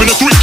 in the three.